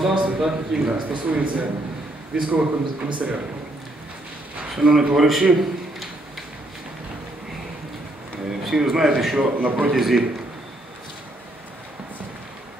законодавстві, так, які стосуються військових коміс- комісаріатів. Шановні товариші, е, всі ви знаєте, що на протязі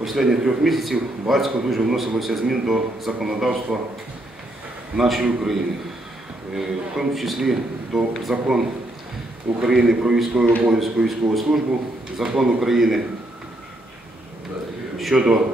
останніх трьох місяців багатько дуже вносилося змін до законодавства нашої України, Е, в тому числі до закон України про військовий обов'язок військову службу, закон України щодо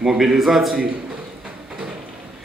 мобілізації,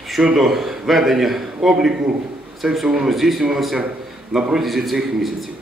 щодо ведення обліку, це все воно здійснювалося на протязі цих місяців.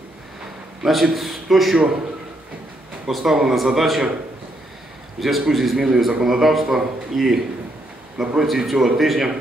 Значить, то, що поставлена задача в зв'язку зі зміною законодавства і на протязі цього тижня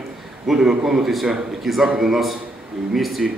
буде виконуватися які заходи у нас в місті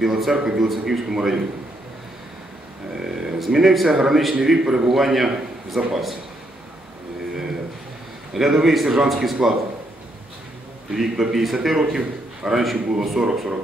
Біла Церква, Білоцерківському районі. Е, Змінився граничний вік перебування в запасі. Рядовий сержантський склад вік до 50 років, а раніше було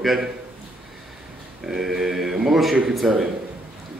40-45. Е, Молодші офіцери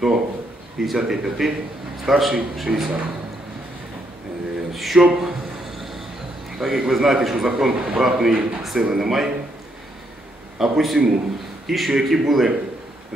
до 55, старші 60. Е, Щоб, так як ви знаєте, що закон обратної сили немає, а посіму, ті, що які були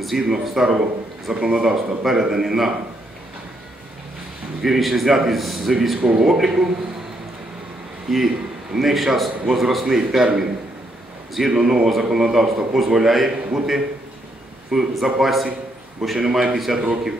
згідно старого законодавства передані на вірніше зняті з військового обліку, і в них зараз возрастний термін згідно нового законодавства дозволяє бути в запасі, бо ще немає 50 років,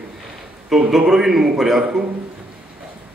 то в добровільному порядку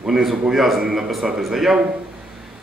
вони зобов'язані написати заяву,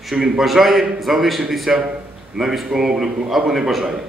що він бажає залишитися на військовому обліку або не бажає.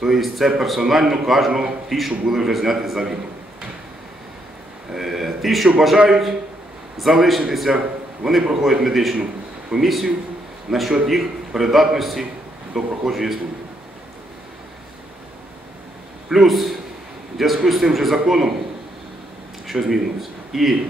Тобто це персонально кожного ті, що були вже зняті за віком. Е, Ті, що бажають залишитися, вони проходять медичну комісію на щодо їх придатності до проходження служби. Плюс в зв'язку з тим же законом, що змінилося, і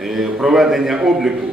е, проведення обліку,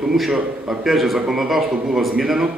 тому що, опять же, законодавство було змінено.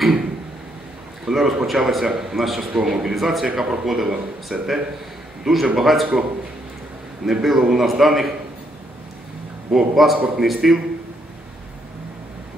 Коли розпочалася наша часткова мобілізація, яка проходила все те, дуже багатько не було у нас даних, бо паспортний стил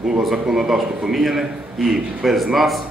було законодавство поміняне і без нас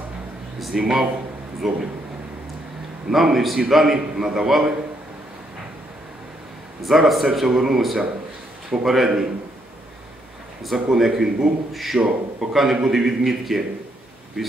знімав з обліку. Нам не всі дані надавали. Зараз це все вернулося в попередній закон, як він був, що поки не буде відмітки е,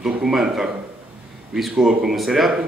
в документах військового комісаріату,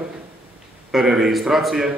перереєстрація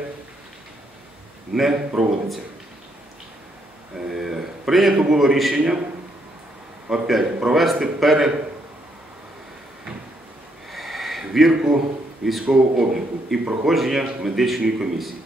не проводиться. Е, Прийнято було рішення опять провести перевірку військового обліку і проходження медичної комісії,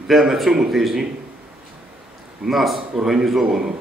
де на цьому тижні в нас організовано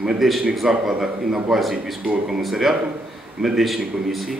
в медичних закладах і на базі військового комісаріату медичні комісії,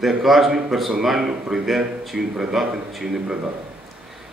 де кожен персонально пройде, чи він придатен, чи він не придатен.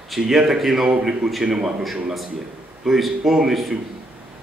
Чи є такий на обліку, чи нема, то що в нас є. Тобто повністю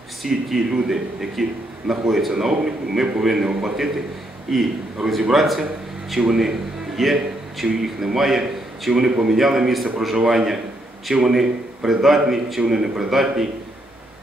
всі ті люди, які знаходяться на обліку, ми повинні охватити і розібратися, чи вони є, чи їх немає, чи вони поміняли місце проживання, чи вони придатні, чи вони непридатні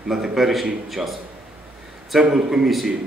на теперішній час. Це будуть комісії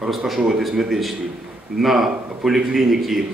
розташовуватись медичні на поліклініки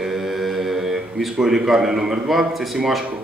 е, міської лікарні номер 2 це Сімашко,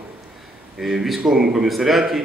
е, військовому комісаріаті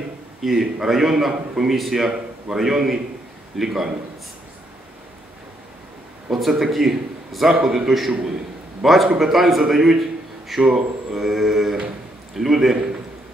і районна комісія в районній лікарні. Оце такі заходи, то що буде. Багатько питань задають, що е, люди,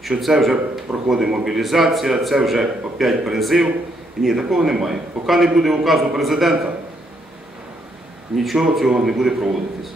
що це вже проходить мобілізація, це вже опять призив. Ні, такого немає. Поки не буде указу президента, нічого цього не буде проводитись.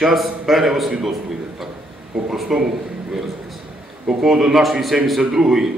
Зараз переосвідоцтво йде, так, по-простому виразитися. По поводу нашої 72-ї,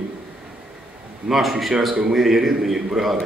нашої, ще раз моєї рідної бригади,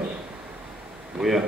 бо я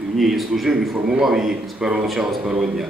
в ній служив і формував її з першого начала, з першого дня.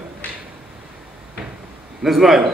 Не знаю,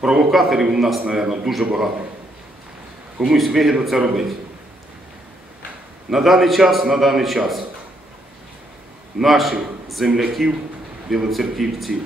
провокаторів у нас, мабуть, дуже багато. Комусь вигідно це робити. На даний час, на даний час наших земляків, білоцерківців,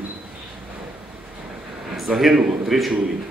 загинуло три чоловіки.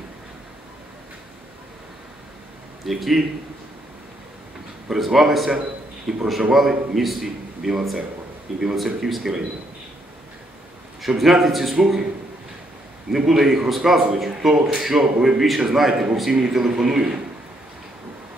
які призвалися і проживали в місті Біла Церква і Білоцерківський район. Щоб зняти ці слухи, не буду їх розказувати, хто що, ви більше знаєте, бо всі мені телефонують.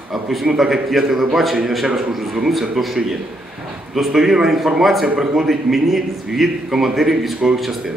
А посему, так як є телебачення, я ще раз хочу звернутися до що є. Достовірна інформація приходить мені від командирів військових частин.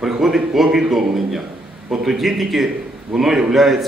Приходить повідомлення. От тоді тільки воно є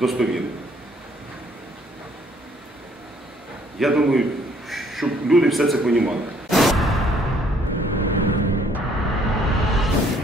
достовірним. Я думаю, щоб люди все це розуміли.